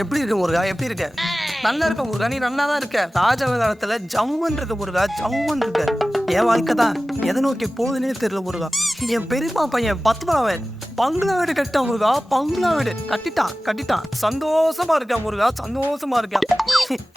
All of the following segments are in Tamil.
எப்படி இருக்க முருகா? எப்படி இருக்க? நல்லா இருக்க முருகா? நீ நல்லா தான் இருக்க. ராஜகாலத்துல ஜம்முன்னு இருக்க முருகா. ஜம்முன்னு இருக்க. என் வாழ்க்கை தான். எதை நோக்கி போகுதுன்னே தெரியல முருகா. என் பெரியம்மா பையன் பத்மநாபன். பங்களா வீடு கட்டான் முருகா. பங்களா வீடு. கட்டிட்டான் கட்டிட்டான். சந்தோஷமா இருக்கான் முருகா. சந்தோஷமா இருக்கான்.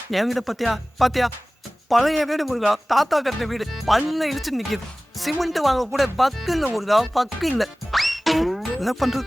என் வீட பாத்தியா? பாத்தியா? பழைய வீடு முருகா. தாத்தா கட்டின வீடு. பல்ல இடிச்சு நிக்குது. சிமெண்ட் வாங்க கூட பக்கு இல்லை முருகா. பக்கு இல்லை என்ன பண்றது?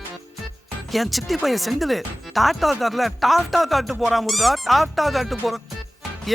என் சித்தி பையன் செந்தில் டாட்டா காரில் டாட்டா காட்டு போகிறான் முருகா டாட்டா காட்டு போகிறான்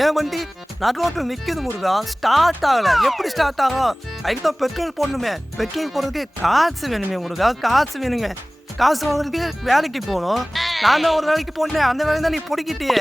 ஏன் வண்டி? நடுரோட்டில் நிற்கிது முருகா ஸ்டார்ட் ஆகலை. எப்படி ஸ்டார்ட் ஆகும்? அதுக்கு தான் பெட்ரோல் போடணுமே. பெட்ரோல் போடுறதுக்கு காசு வேணுமே முருகா காசு வேணுங்க காசு வாங்குறதுக்கு வேலைக்கு போகணும். நான் தான் ஒரு வேலைக்கு போனேன். அந்த வேலையை தான் நீ பிடிக்கிட்டியே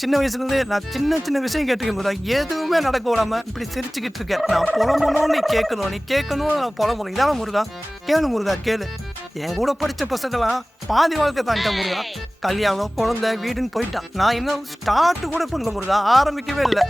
சின்ன வயசுலேருந்து நான் சின்ன சின்ன விஷயம் கேட்டுருக்கேன் முருகா. எதுவுமே நடக்க விடாமல் இப்படி சிரிச்சுக்கிட்டு இருக்கேன். நான் புலம்பணும் நீ கேட்கணும். நீ கேட்கணும் நான் புலம்பணும். இதான முருகா? கேளு முருகா கேளு. என் கூட படிச்ச பசங்களாம் பாதி வாழ்க்கை தாண்டிட்ட முருகா. கல்யாணம் குழந்தை வீடுன்னு போயிட்டான் நான் இன்னும் ஸ்டார்ட் கூட பண்ணல முருகா. ஆரம்பிக்கவே இல்லை.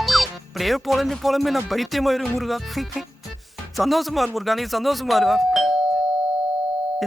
அப்படியே புலம்பி புலம்பி நான் பைத்தியமா இருக்கு முருகா. சந்தோஷமா இரு முருகா. நீ சந்தோஷமா இருக்கா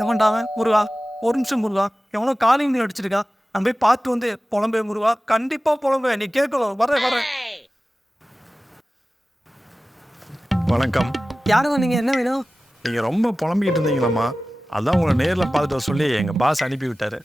எவன்டாவன் முருகா. ஒரு நிமிஷம் முருகா. எவனோ காலிங் நீ அடிச்சிருக்கான் நான் போய் பார்த்து வந்து புலம்பே முருகா. கண்டிப்பா புலம்பே நீ கேட்கணும். வரேன் வரேன். வணக்கம். யாருங்க நீங்க? என்ன வேணும்? நீங்கள் ரொம்ப புலம்பிக்கிட்டு இருந்தீங்களாம்மா. அதான் உங்களை நேரில் பார்த்துட்டு வர சொல்லி எங்கள் பாஸ் அனுப்பி விட்டாரு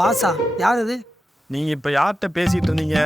மாசா யார் இது நீங்கள் இப்போ யார்கிட்ட பேசிகிட்டு இருந்தீங்க?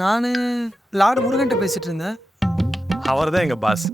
நான் லார்டு முருகன்ட்ட பேசிட்டு இருந்தேன். அவர் தான் எங்கள் பாஸ்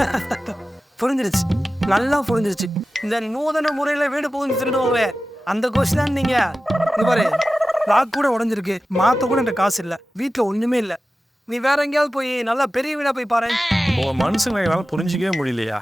புரிஞ்சிருச்சு. நல்லா புரிஞ்சிருச்சு. இந்த நூதன முறையில் வீடு புகுந்து திருடுவாங்களே அந்த கொஸ்டின் தான் நீங்க. இங்க பாரு லாக் கூட உடஞ்சிருக்கு. மாத்த கூட என்கிட்ட காசு இல்லை. வீட்டில் ஒண்ணுமே இல்லை. நீ வேற எங்கேயாவது போய் நல்லா பெரிய வீடா போய் பாரு. உங்கள் மனுஷங்களை எங்களால் புரிஞ்சிக்கவே முடியலையா?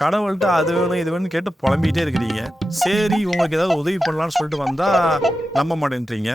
கடவுள்கிட்ட அது வேணும் இது வேணும் கேட்டு புலம்பிக்கிட்டே இருக்கிறீங்க. சரி உங்களுக்கு ஏதாவது உதவி பண்ணலாம்னு சொல்லிட்டு வந்தால் நம்ப மாட்டேன்றீங்க.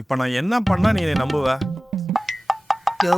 இப்போ நான் என்ன பண்ணால் நீ என்னை நம்புவ? யோ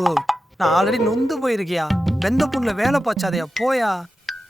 நான் ஆல்ரெடி நொந்து போயிருக்கியா? வெந்த புண்ணில் வேலை பாய்ச்சாதையா? போயா?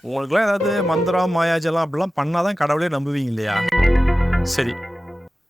உங்களுக்குலாம் ஏதாவது மந்திரம் மாயாஜலம் அப்படிலாம் பண்ணாதான் கடவுளே நம்புவீங்க இல்லையா? சரி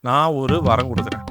நான் ஒரு வரம் கொடுக்குறேன்.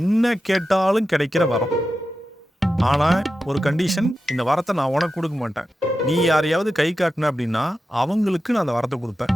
என்ன கேட்டாலும் கிடைக்கிற வரம். ஆனால் ஒரு கண்டிஷன் இந்த வரத்தை நான் உனக்கு கொடுக்க மாட்டேன். நீ யாரையாவது கை காட்டின அப்படின்னா அவங்களுக்கு நான் அந்த வரத்தை கொடுப்பேன்.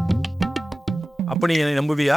அப்போ நீ என்னை நம்புவியா?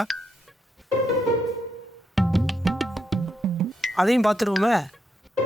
அதையும் பார்த்துருவோமே.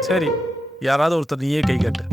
சரி யாராவது ஒருத்தர் நீயே கை காட்டு.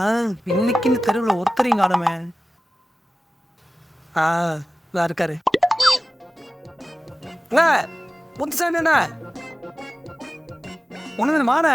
ஆ இன்னைக்குன்னு தெருவில் ஒருத்தரையும் காணுமே. ஆ இருக்காரு. முத்துசாமி அண்ணா. ஒன்று மான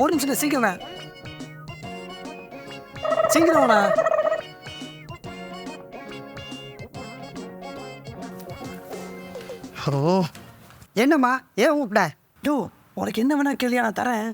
ஒரு நிமிஷம் சீக்கிரம் சீக்கிரம் அண்ணா ஹலோ. என்னம்மா? ஏன் கூப்பிட்ட டூ உனக்கு என்ன வேணா கேள்வியா நான் தரேன்.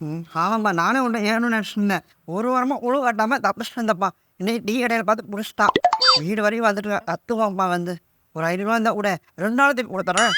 ம். ஆமாம்மா நானே உன்னை ஏன்னு நினச்சிருந்தேன். ஒரு வாரமாக உழவு காட்டாமல் தப்பிச்சுட்டு இருந்தப்பா. இன்னைக்கு டீ கடையில் பார்த்து பிடிச்சிட்டான் வீடு வரையும் வந்துட்டு கத்துவாம்ப்பா வந்து. ஒரு ஐநூறுரூவா இருந்தால் கூட ரெண்டு நாள் திருப்பி கொடுத்துறேன்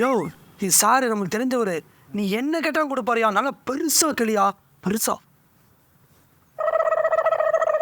யோ இது சாரு நமக்கு தெரிஞ்சவர். நீ என்ன கேட்டாலும் கொடுப்பாரியா? நல்லா பெருசா கேளியா. பெருசா.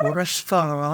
உரஸ்தானா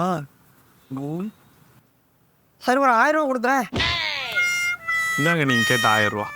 சரி ஒரு ஆயிரம் ரூபா கொடுத்துறேன். இந்தாங்க நீங்கள் கேட்ட ஆயிரம் ரூபா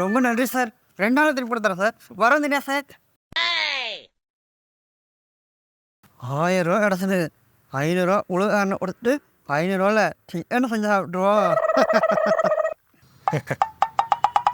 ரொம்ப நன்றி சார். ரெண்டு நாள் திருப்பி கொடுத்துறேன் சார். வரந்துட்டா சார். ஆயிரம் ரூபா கிடச்சிது. ஐநூறுரூவா உழவு கொடுத்துட்டு ஐநூறுரூவாவில் சிக்கன் செஞ்சு சாப்பிட்ருவோம்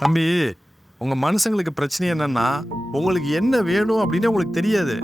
தம்பி உங்க மனுஷங்களுக்கு பிரச்சனை என்னன்னா உங்களுக்கு என்ன வேணும் அப்படின்னு உங்களுக்கு தெரியாது.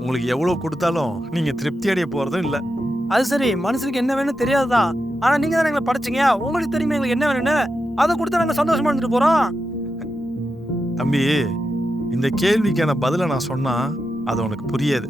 உங்களுக்கு எவ்வளவு கொடுத்தாலும் நீங்க திருப்தி அடைய போறதும் இல்ல. அது சரி மனுஷனுக்கு என்ன வேணும் தெரியாதுதான் ஆனா நீங்க தான் எங்களை படிச்சீங்க. உங்களுக்கு தெரியுமா எங்களுக்கு என்ன வேணும்னு? அதை கொடுத்தா நாங்க சந்தோஷமா இருந்துட்டு போறோம். தம்பி இந்த கேள்விக்கான பதிலை நான் சொன்னா அது உனக்கு புரியாது.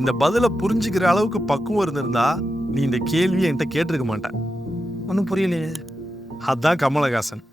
இந்த பதிலை புரிஞ்சுக்கிற அளவுக்கு பக்குவம் இருந்திருந்தா நீ இந்த கேள்வியை என்கிட்ட கேட்டிருக்க மாட்டேன் ஒன்றும் புரியலையே. அதான் கமலஹாசன்.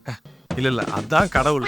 இல்ல இல்ல அதான் கடவுள்.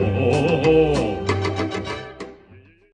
오호호